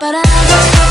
but I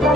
ba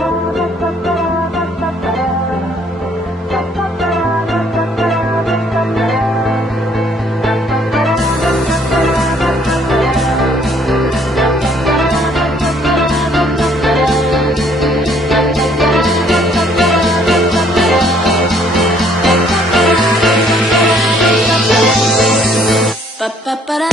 ba ba da